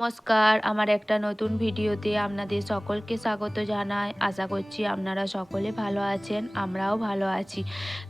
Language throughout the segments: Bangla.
নমস্কার। আমার একটা নতুন ভিডিওতে আপনাদের সকলকে স্বাগত জানাই। আশা করছি আপনারা সকলে ভালো আছেন, আমরাও ভালো আছি।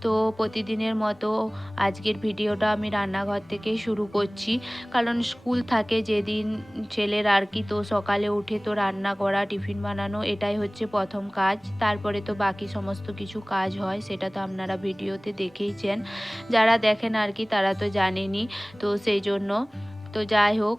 তো প্রতিদিনের মতো আজকের ভিডিওটা আমি রান্নাঘর থেকেই শুরু করছি। কারণ স্কুল থাকে যেদিন ছেলের আর কি, তো সকালে উঠে তো রান্না করা, টিফিন বানানো, এটাই হচ্ছে প্রথম কাজ। তারপরে তো বাকি সমস্ত কিছু কাজ হয়, সেটা তো আপনারা ভিডিওতে দেখেইছেন। যারা দেখেন আর কি, তারা তো জানেনই। তো সেই জন্য, তো যাই হোক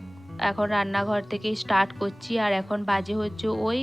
এখন রান্নাঘর থেকে স্টার্ট করছি আর এখন বাজে হচ্ছে ওই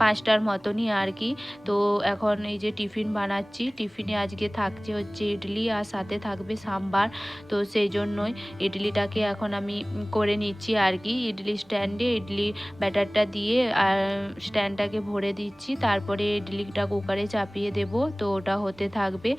পাঁচটার মতনই আর কি। তো এখন এই যে টিফিন বানাচ্ছি, টিফিনে আজকে থাকছে হচ্ছে ইডলি আর সাথে থাকবে সাম্বার। তো সেই জন্যই ইডলিটাকে এখন আমি করে নিচ্ছি আর কি। ইডলি স্ট্যান্ডে ইডলি ব্যাটারটা দিয়ে, আর স্ট্যান্ডটাকে ভরে দিচ্ছি। তারপরে ইডলিটা কুকারে চাপিয়ে দেব, তো ওটা হতে থাকবে।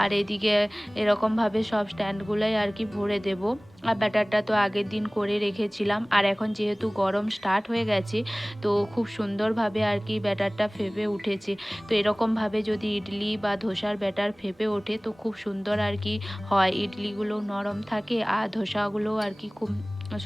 আর এদিকে এরকমভাবে সব স্ট্যান্ডগুলোই আর কি ভরে দেব। আর ব্যাটারটা তো আগের দিন করে রেখেছিলাম। আর এখন যেহেতু গরম স্টার্ট হয়ে গেছে, তো খুব সুন্দরভাবে আর কি ব্যাটারটা ফেপে উঠেছে। তো এরকমভাবে যদি ইডলি বা ধোসার ব্যাটার ফেপে ওঠে, তো খুব সুন্দর আর কি হয়। ইডলিগুলো নরম থাকে, আর ধোসাগুলো আর কি খুব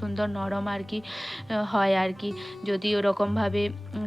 সুন্দর নরম আর কি হয় আর কি। যদি ওরকমভাবে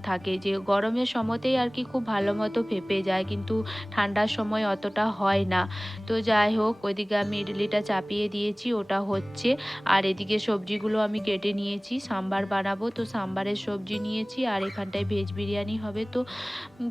থাকে যে গরমের সময়তেই আর কি খুব ভালো মতো ফেপে যায়, কিন্তু ঠান্ডার সময় অতটা হয় না। তো যাই হোক, ওইদিকে আমি ইডলিটা চাপিয়ে দিয়েছি, ওটা হচ্ছে। আর এদিকে সবজিগুলো আমি কেটে নিয়েছি, সাম্বার বানাবো। তো সাম্বারের সবজি নিয়েছি, আর এখানটায় ভেজ বিরিয়ানি হবে। তো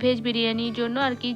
ভেজ বিরিয়ানির জন্য আর কি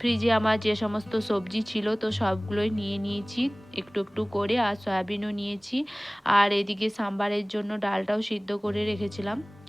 ফ্রিজে আমার যে সমস্ত সবজি ছিল, তো সবগুলোই নিয়ে নিয়েছি। একটু একটু করে আর সয়াবিনও নিয়েছি। আর এদিকে সাম্বারের জন্য ডালটাও সিদ্ধ করে রেখেছিলাম।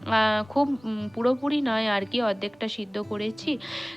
খুব পুরোপুরি নয়, আর কি অর্ধেকটা সিদ্ধ করেছি।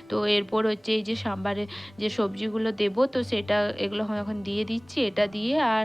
তো এরপর হচ্ছে এই যে সাম্বারে যে সবজিগুলো দেবো, তো সেটা এগুলো এখন দিয়ে দিচ্ছি, এটা দিয়ে আর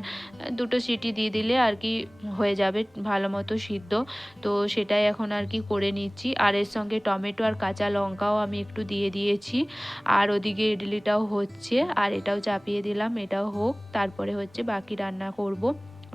দুটো সিটি দিয়ে দিলে আর কি হয়ে যাবে ভালো মতো সিদ্ধ। তো সেটাই এখন আর কি করে নিচ্ছি। আর এর সঙ্গে টমেটো আর কাঁচা লঙ্কাও আমি একটু দিয়ে দিয়েছি। আর ওদিকে ইডলিটাও হচ্ছে, আর এটাও চাপিয়ে দিলাম, এটাও হোক, তারপরে হচ্ছে বাকি রান্না করব।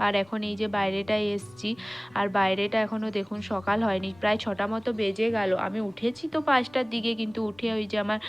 আর এখন এই যে বাইরেটায় এসছি, আর বাইরেটা এখনও দেখুন সকাল হয়নি, প্রায় ছটা মতো বেজে গেল। আমি উঠেছি তো পাঁচটার দিকে, কিন্তু উঠে ওই যে আমার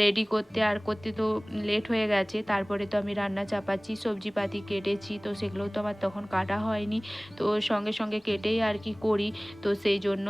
রেডি করতে আর করতে তো লেট হয়ে গেছে। তারপরে তো আমি রান্না চাপাচ্ছি, সবজিপাতি কেটেছি, তো সেগুলোও তো আমার তখন কাটা হয়নি। তো সঙ্গে সঙ্গে কেটেই আর কি করি, তো সেই জন্য।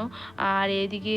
আর এদিকে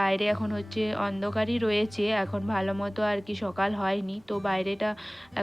বাইরে এখন হচ্ছে অন্ধকারই রয়েছে, এখন ভালো মতো আর কি সকাল হয়নি। তো বাইরেটা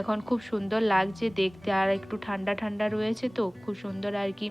এখন খুব সুন্দর লাগছে দেখতে, আর একটু ঠান্ডা ঠান্ডা রয়েছে তো। খুব সুন্দর আর কি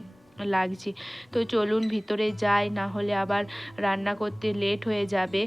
লাগছে। তো চলুন ভিতরে যাই, না হলে আবার রান্না করতে লেট হয়ে যাবে।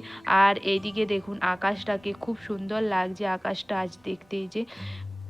আর এইদিকে দেখুন আকাশটাকে খুব সুন্দর লাগছে, আকাশটা আজ দেখতে যে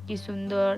কি সুন্দর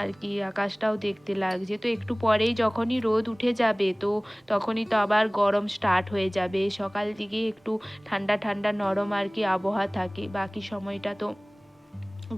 আর কি আকাশটাও দেখতে লাগছে। তো একটু পরেই যখনই রোদ উঠে যাবে, তো তখনই তো আবার গরম স্টার্ট হয়ে যাবে। সকাল দিকে একটু ঠান্ডা ঠান্ডা নরম আর কি আবহাওয়া থাকে, বাকি সময়টা তো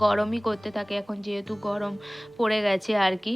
গরমই করতে থাকে এখন যেহেতু গরম পড়ে গেছে আর কি।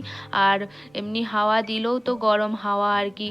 আর এমনি হাওয়া দিলেও তো গরম হাওয়া আর কি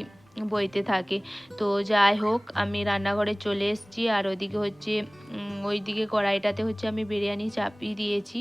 বইতে থাকে। তো যাই হোক, আমি রান্নাঘরে চলে এসেছি আর ওদিকে হচ্ছে ওইদিকে কড়াইটাতে হচ্ছে আমি বিরিয়ানি চাপিয়ে দিয়েছি,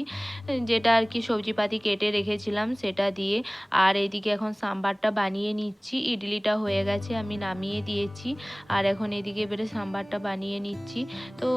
যেটা আর কি সবজিপাতি কেটে রেখেছিলাম সেটা দিয়ে। আর এইদিকে এখন সাম্বারটা বানিয়ে নিচ্ছি, ইডলিটা হয়ে গেছে আমি নামিয়ে দিয়েছি। আর এখন এদিকে এবারে সাম্বারটা বানিয়ে নিচ্ছি। তো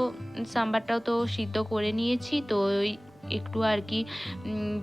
সাম্বারটাও তো সিদ্ধ করে নিয়েছি, তো ওই একটু আর কি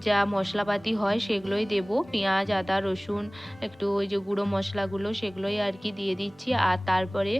যা মশলাপাতি হয় সেগুলোই দেব। পেঁয়াজ, আদা, রসুন, একটু ওই যে গুঁড়ো মশলাগুলো সেগুলোই আর কি দিয়ে দিচ্ছি। আর তারপরে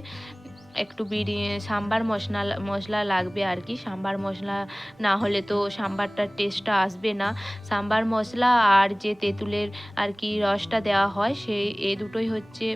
একটু বিরি, সাম্বার মশলা মশলা লাগবে আর কি। সাম্বার মশলা না হলে তো সাম্বারটার টেস্টটা আসবে না। সাম্বার মশলা আর যে তেঁতুলের আর কি রসটা দেওয়া হয়, সেই, এ দুটোই হচ্ছে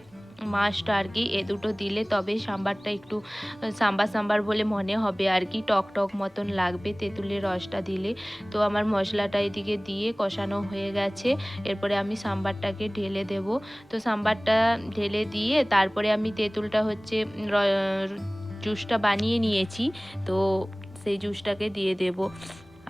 মাস্ট আর কি, এ দুটো দিলে তবে সাম্বারটা একটু সাম্বার সাম্বার বলে মনে হবে আর কি, টক টক মতন লাগবে তেঁতুলের রসটা দিলে। তো আমার মশলাটা এদিকে দিয়ে কষানো হয়ে গেছে, এরপরে আমি সাম্বারটাকে ঢেলে দেব। তো সাম্বারটা ঢেলে দিয়ে তারপরে আমি তেঁতুলটা হচ্ছে জুসটা বানিয়ে নিয়েছি, তো সেই জুসটাকে দিয়ে দেব।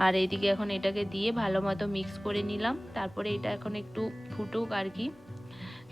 আর এইদিকে এখন এটাকে দিয়ে ভালো মতো মিক্স করে নিলাম, তারপরে এটা এখন একটু ফুটুক আর কি।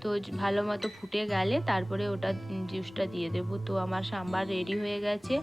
তো ভালো মতো ফুটে গেলে তারপরে ওটা জুসটা দিয়ে দেবো। তো আমার সাম্বার রেডি হয়ে গেছে।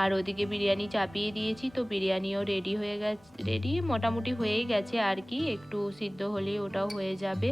আর ওদিকে বিরিয়ানি চাপিয়ে দিয়েছি, তো বিরিয়ানিও রেডি হয়ে গেছে রেডি মোটামুটি হয়েই গেছে আর কি। একটু সিদ্ধ হলেই ওটাও হয়ে যাবে।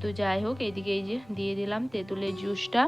তো যাই হোক, এদিকে এই যে দিয়ে দিলাম তেঁতুলের জুসটা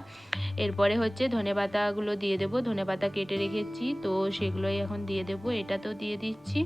এরপরে হচ্ছে ধনেপাতাগুলো দিয়ে দেবো। ধনেপাতা কেটে রেখেছি, তো সেগুলোই এখন দিয়ে দেবো। এটা তো দিয়ে দিচ্ছি।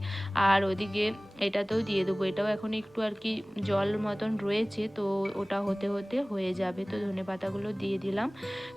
আর ওদিকে এটাতেও দিয়ে দেবো। এটাও এখন একটু আর কি জল মতন রয়েছে, তো ওটা হতে হতে হয়ে যাবে তো ধনে পাতাগুলো দিয়ে দিলাম।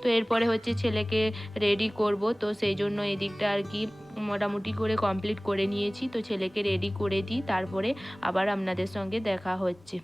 তো এরপরে হচ্ছে ছেলেকে রেডি করব। তো সেই জন্য এদিকটা আর কি মোটামুটি করে কমপ্লিট করে নিয়েছি। তো ছেলেকে রেডি করে দিই। তারপরে আবার আপনাদের সঙ্গে দেখা হচ্ছে।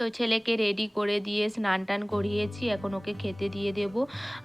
তো ছেলেকে রেডি করে দিয়ে স্নান টান করিয়েছি, এখন ওকে খেতে দিয়ে দেব।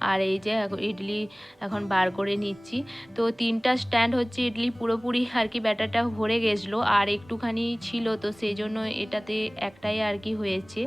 আর এই যে ইডলি এখন বার করে নিচ্ছি। তো তিনটা স্ট্যান্ড হচ্ছে ইডলি পুরোপুরি আর কি ব্যাটারটা ভরে গেছিল, আর একটুখানি ছিল তো সেই জন্য এটাতে একটাই আর কি হয়েছে।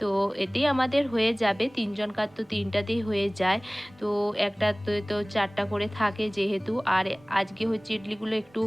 তো এতেই আমাদের হয়ে যাবে, তিনজন কার তো তিনটাতেই হয়ে যায়। তো একটা তো তো চারটা করে থাকে যেহেতু, আর আজকে হচ্ছে ইডলিগুলো একটু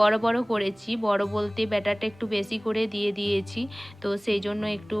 বড় বড় করেছি। বড় বলতে ব্যাটারটা একটু বেশি করে দিয়ে দিয়েছি। তো সেই জন্য একটু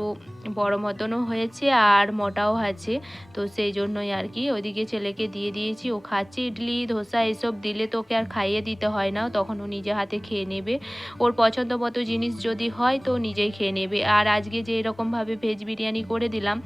বড় মতনও হয়েছে আর মোটাও আছে। তো সেই জন্যই আর কি ওদিকে ছেলেকে দিয়ে দিয়েছি, ও খাচ্ছে ইডলি, ধোসা এসব দিলে তো ওকে আর খাইয়ে দিতে হয় না, তখন ও নিজে হাতে খেয়ে নেবে। ওর পছন্দ মতো জিনিস যদি হয় তো নিজেই খেয়ে নেবে। আর আজকে যে এরকমভাবে ভেজ বিরিয়ানি করে দিলাম,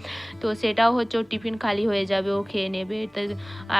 তো সেটাও হচ্ছে ওর টিফিন খালি হয়ে যাবে, ও খেয়ে নেবে।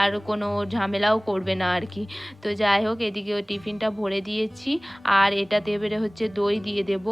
আর কোনো ঝামেলাও করবে না আর কি। তো যাই হোক, এদিকে ও টিফিনটা ভরে দিয়েছি, আর এটাতে এবারে হচ্ছে দই দিয়ে দেব।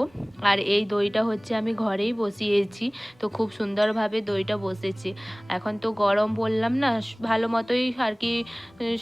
আর এই দইটা হচ্ছে আমি ঘরেই বসিয়েছি। তো খুব সুন্দরভাবে দইটা বসেছে। এখন তো গরম বললাম না ভালো মতোই আর কি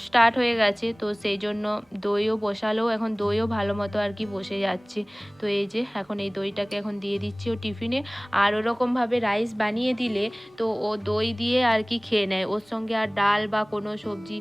স্টার্ট হয়ে গেছে। তো সেই জন্য দইও বসালেও এখন দইও ভালো মতো আর কি বসে যাচ্ছে। তো এই যে এখন এই দইটাকে এখন দিয়ে দিচ্ছি ও টিফিনে আর ওরকমভাবে রাইস বানিয়ে দিলে তো ও দই দিয়ে আর কি খেয়ে নেয়। ওর সঙ্গে আর ডাল বা কোনো সবজি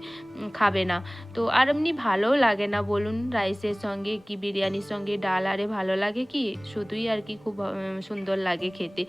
খাবে না। তো আর এমনি ভালোও লাগে না বলুন রাইসের সঙ্গে কি বিরিয়ানির সঙ্গে ডাল আরে ভালো লাগে কি? শুধুই আর কি খুব উম, সুন্দর লাগে খেতে।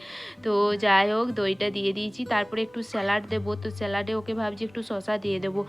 তো যাই হোক, দইটা দিয়ে দিয়েছি। তারপরে একটু স্যালাড দেবো। তো স্যালাডে ওকে ভাবছি একটু শশা দিয়ে দেবো।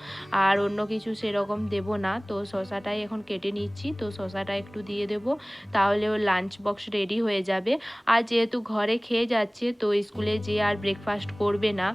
আর অন্য কিছু সেরকম দেবো না। তো শশাটাই এখন কেটে নিচ্ছি। তো শশাটা একটু দিয়ে দেবো। তাহলে ওর লাঞ্চ বক্স রেডি হয়ে যাবে। আর যেহেতু ঘরে খেয়ে যাচ্ছে, তো স্কুলে যেয়ে আর ব্রেকফাস্ট করবে না,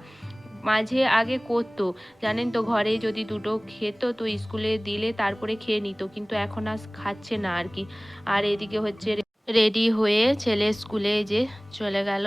মাঝে আগে করতো। জানেন তো, ঘরে যদি দুটো খেত, তো স্কুলে দিলে তারপরে খেয়ে নিত। কিন্তু এখন আর খাচ্ছে না আর কি। আর এদিকে হচ্ছে রেডি হয়ে ছেলে স্কুলে যে চলে গেল।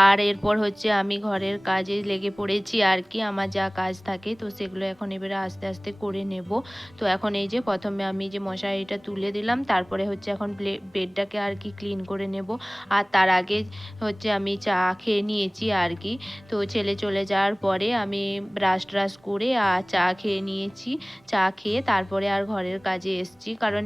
আর এরপর হচ্ছে আমি ঘরের কাজে লেগে পড়েছি আর কি, আমার যা কাজ থাকে তো সেগুলো এখন এবারে আস্তে আস্তে করে নেব। তো এখন এই যে প্রথমে আমি যে মশারিটা তুলে দিলাম, তারপরে হচ্ছে এখন বেডটাকে আর কি ক্লিন করে নেব। আর তার আগে হচ্ছে আমি চা খেয়ে নিয়েছি আর কি। তো ছেলে চলে যাওয়ার পরে আমি ব্রাশ ট্রাশ করে আর চা খেয়ে নিয়েছি। চা খেয়ে তারপরে আর ঘরের কাজে এসছি। কারণ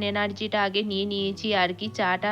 এনার্জিটা আগে নিয়ে নিয়েছি আর কি। চাটা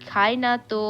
খাই না, তো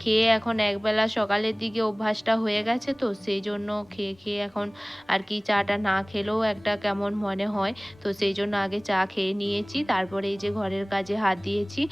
খেয়ে এখন একবেলা সকালের দিকে অভ্যাসটা হয়ে গেছে তো, সেই জন্য খেয়ে খেয়ে এখন আর কি চাটা না খেলেও একটা কেমন মনে হয়। তো সেই জন্য আগে চা খেয়ে নিয়েছি, তারপরে এই যে ঘরের কাজে হাত দিয়েছি।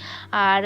আর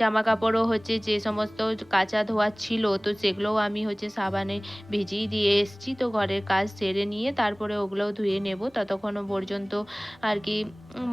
জামা কাপড়ও হচ্ছে যে সমস্ত কাচা ধোয়া ছিল, তো সেগুলোও আমি হচ্ছে সাবানে ভিজিয়ে দিয়ে এসেছি, তো ঘরের কাজ সেরে নিয়ে তারপরে ওগুলোও ধুয়ে নেব। ততক্ষণও পর্যন্ত আর কি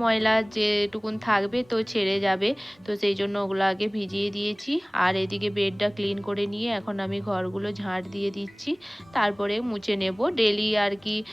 ময়লা যেটুকুন থাকবে তো ছেড়ে যাবে, তো সেই জন্য ওগুলো আগে ভিজিয়ে দিয়েছি। আর এদিকে বেডটা ক্লিন করে নিয়ে এখন আমি ঘরগুলো ঝাঁট দিয়ে দিচ্ছি। তারপরে মুছে নেব। ডেলি আর কি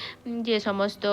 যে সমস্ত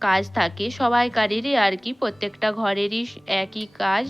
কাজ থাকে, সবাইকারেরই আর কি। প্রত্যেকটা ঘরেরই একই কাজ।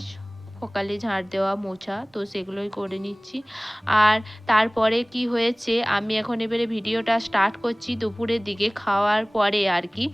সকালে ঝাঁট দেওয়া, মোছা, তো সেগুলোই করে নিচ্ছি। আর তারপরে কি হয়েছে, আমি এখন এবারে ভিডিওটা স্টার্ট করছি দুপুরের দিকে। খাওয়ার পরে আর কি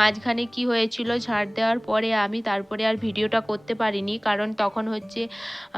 মাঝখানে কি হয়েছিল ঝাড় দেওয়ার পরে আমি তারপরে আর ভিডিওটা করতে পারিনি, কারণ তখন হচ্ছে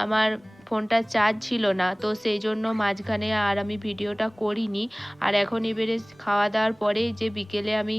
আমার ফোনটা চার্জ ছিল না। তো সেই জন্য মাঝখানে আর আমি ভিডিওটা করিনি। আর এখন এবারে খাওয়া দাওয়ার পরে যে বিকেলে আমি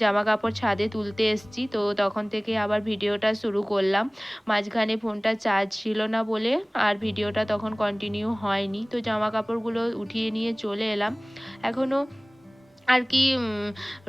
জামা কাপড় ছাদে তুলতে এসেছি, তো তখন থেকে আবার ভিডিওটা শুরু করলাম। মাঝখানে ফোনটা চার্জ ছিল না বলে আর ভিডিওটা তখন কন্টিনিউ হয়নি। তো জামা কাপড়গুলো উঠিয়ে নিয়ে চলে এলাম। এখনও আর কি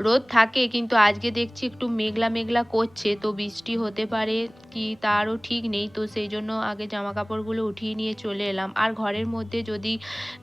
রোদ থাকে, কিন্তু আজকে দেখছি একটু মেঘলা মেঘলা করছে, তো বৃষ্টি হতে পারে। কি তারও ঠিক নেই। তো সেই জন্য আগে জামা কাপড়গুলো উঠিয়ে নিয়ে চলে এলাম। আর ঘরের মধ্যে যদি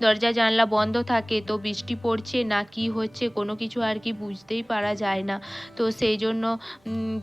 দরজা, জানলা বন্ধ থাকে, তো বৃষ্টি পড়ছে না কি হচ্ছে কোনো কিছু আর কি বুঝতেই পারা যায় না। তো সেই জন্য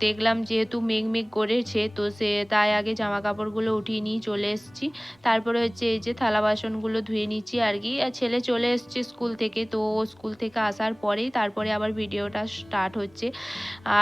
দেখলাম যেহেতু মেঘ মেঘ করেছে, তো সে, তাই আগে জামা কাপড়গুলো উঠিয়ে নিয়ে চলে এসেছি। তারপরে হচ্ছে এই যে থালা বাসনগুলো ধুয়ে নিচ্ছি আর কি। আর ছেলে চলে এসছে স্কুল থেকে, তো স্কুল থেকে আসার পরেই তারপরে আবার ভিডিওটা স্টার্ট হচ্ছে।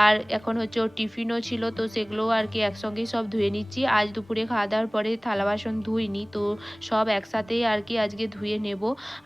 আর এখন হচ্ছে ওর টিফিনও ছিল, তো সেগুলোও আর কি একসঙ্গেই সব ধুয়ে নিচ্ছি। আজ দুপুরে খাওয়া দাওয়ার পরে থালা বাসন ধুইনি, তো সব একসাথেই আর কি আজকে ধুয়ে নেব।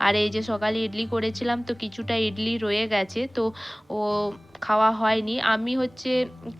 আর এই যে সকালে ইডলি করেছিলাম, তো কিছুটা ইডলি রয়ে গেছে, তো ও খাওয়া হয়নি। আমি হচ্ছে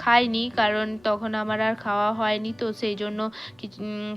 খাইনি কারণ তখন আমার আর খাওয়া হয়নি তো সেই জন্য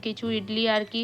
কিছু ইডলি আর কি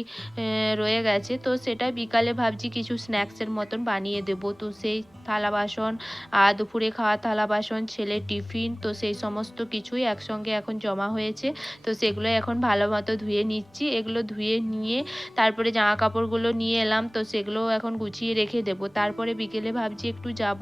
রয়ে গেছে। তো সেটা বিকালে ভাবছি কিছু স্ন্যাক্সের মতন বানিয়ে দেবো। তো সেই থালা বাসন আর দুপুরে খাওয়া থালা বাসন ছেলের টিফিন, তো সেই সমস্ত কিছুই একসঙ্গে এখন জমা হয়েছে। তো সেগুলো এখন ভালো মতো ধুয়ে নিচ্ছি। এগুলো ধুয়ে নিয়ে তারপরে জামা কাপড়গুলো নিয়ে এলাম। তো সেগুলো এখন গুছিয়ে রেখে দেবো। তারপরে বিকেলে ভাবছি একটু যাব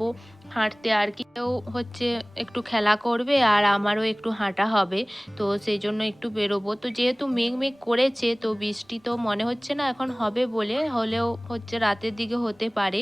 হাঁটতে আর কেউ হচ্ছে একটু খেলা করবে আর আমারও একটু হাঁটা হবে। তো সেই জন্য একটু বেরোবো। তো যেহেতু মেঘ মেঘ করেছে, তো বৃষ্টি তো মনে হচ্ছে না এখন হবে বলে, হলেও হচ্ছে রাতের দিকে হতে পারে।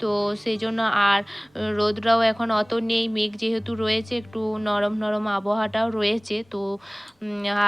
তো সেই জন্য আর রোদরাও এখন অত নেই। মেঘ যেহেতু রয়েছে, একটু নরম নরম আবহাওয়াটাও রয়েছে। তো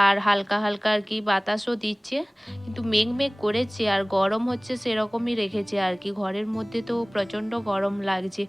আর হালকা হালকা আর কি বাতাসও দিচ্ছে। কিন্তু মেঘ মেঘ করেছে আর গরম হচ্ছে সেরকমই রেখেছে আর কি। ঘরের মধ্যে তো প্রচণ্ড গরম লাগছে।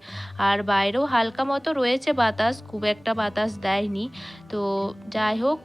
আর বাইরেও হালকা মতো রয়েছে বাতাস, খুব একটা বাতাস দেয়নি। তো যাই হোক,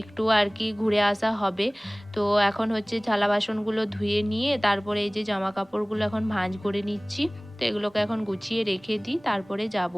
একটু আর কি ঘুরে আসা হবে। তো এখন হচ্ছে থালা বাসনগুলো ধুয়ে নিয়ে, তারপরে এই যে জামা কাপড়গুলো এখন ভাঁজ করে নিচ্ছি, তো এগুলোকে এখন গুছিয়ে রেখে দিই, তারপরে যাব।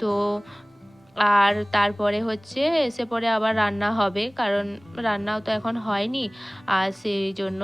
তো আর তারপরে হচ্ছে এসে পরে আবার রান্না হবে, কারণ রান্নাও তো এখন হয়নি, আর সেই জন্য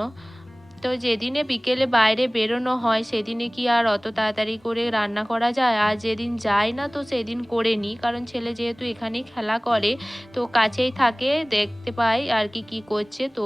তো যেদিনে বিকেলে বাইরে বেরোনো হয়, সেদিনে কি আর অত তাড়াতাড়ি করে রান্না করা যায়? আর যেদিন যায় না, তো সেদিন করে নিই কারণ ছেলে যেহেতু এখানেই খেলা করে, তো কাছেই থাকে, দেখতে পাই আর কি কি করছে। তো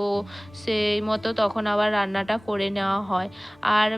সেই মতো তখন আবার রান্নাটা করে নেওয়া হয়। আর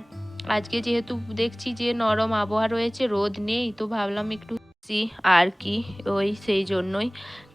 আজকে যেহেতু দেখছি যে নরম আবহাওয়া রয়েছে, রোদ নেই, তো ভাবলাম একটু আসি আর কি, ওই সেই জন্যই।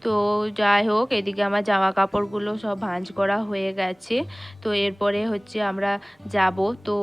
তো যাই হোক, এদিকে আমার জামা কাপড়গুলো সব ভাঁজ করা হয়ে গেছে। তো এরপরে হচ্ছে আমরা যাব। তো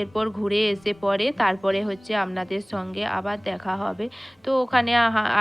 এরপর ঘুরে এসে পরে তারপরে হচ্ছে আপনাদের সঙ্গে আবার দেখা হবে। তো ওখানে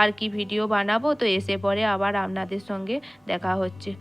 আর কি ভিডিও বানাবো? তো এসে পরে আবার আপনাদের সঙ্গে দেখা হচ্ছে।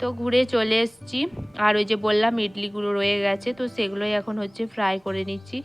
তো ঘুরে চলে এসেছি। আর ওই যে বললাম, ইডলিগুলো রয়ে গেছে, তো সেগুলোই এখন হচ্ছে ফ্রাই করে নিচ্ছি।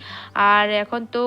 আর এখন তো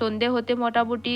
সন্ধে হতে মোটামুটি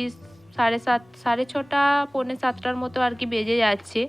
সাড়ে সাত, সাড়ে ছটা, পৌনে সাতটার মতো আর কি বেজে যাচ্ছে।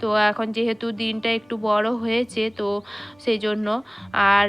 তো এখন যেহেতু দিনটা একটু বড় হয়েছে, তো সেই জন্য। আর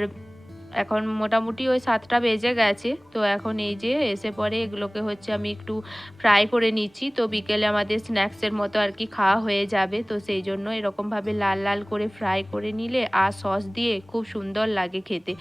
এখন মোটামুটি ওই সাতটা বেজে গেছে। তো এখন এই যে এসে পরে এগুলোকে হচ্ছে আমি একটু ফ্রাই করে নিচ্ছি। তো বিকেলে আমাদের স্ন্যাক্সের মতো আর কি খাওয়া হয়ে যাবে। তো সেই জন্য এরকমভাবে লাল লাল করে ফ্রাই করে নিলে আর সস দিয়ে খুব সুন্দর লাগে খেতে।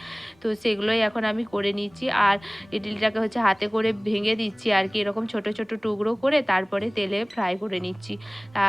তো সেগুলোই এখন আমি করে নিচ্ছি। আর ইডলিটাকে হচ্ছে হাতে করে ভেঙে দিচ্ছি আর কি এরকম ছোট ছোট টুকরো করে তারপরে তেলে ফ্রাই করে নিচ্ছি।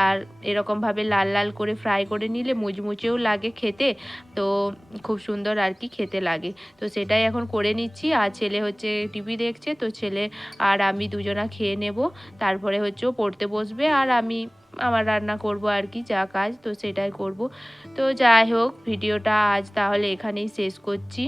আর এরকমভাবে লাল লাল করে ফ্রাই করে নিলে মুচমুচেও লাগে খেতে। তো খুব সুন্দর আর কি খেতে লাগে। তো সেটাই এখন করে নিচ্ছি। আর ছেলে হচ্ছে টিভি দেখছে, তো ছেলে আর আমি দুজনা খেয়ে নেব। তারপরে হচ্ছে পড়তে বসবে আর আমি আমার রান্না করব আর কি, যা কাজ, তো সেটাই করব। তো যাই হোক, ভিডিওটা আজ তাহলে এখানেই শেষ করছি।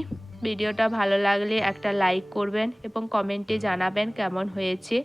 ভিডিওটা ভালো লাগলে একটা লাইক করবেন এবং কমেন্টে জানাবেন কেমন হয়েছে।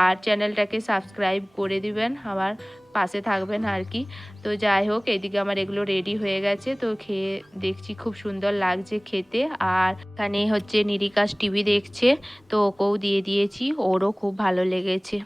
আর চ্যানেলটাকে সাবস্ক্রাইব করে দিবেন আমার পাশে থাকবেন আর কি। তো যাই হোক, এদিকে আমার এগুলো রেডি হয়ে গেছে। তো খেয়ে দেখছি খুব সুন্দর লাগছে খেতে। আর এখানে হচ্ছে নিরিকাশ টিভি দেখছে। তো ওকেও দিয়ে দিয়েছি। ওরও খুব ভালো লেগেছে।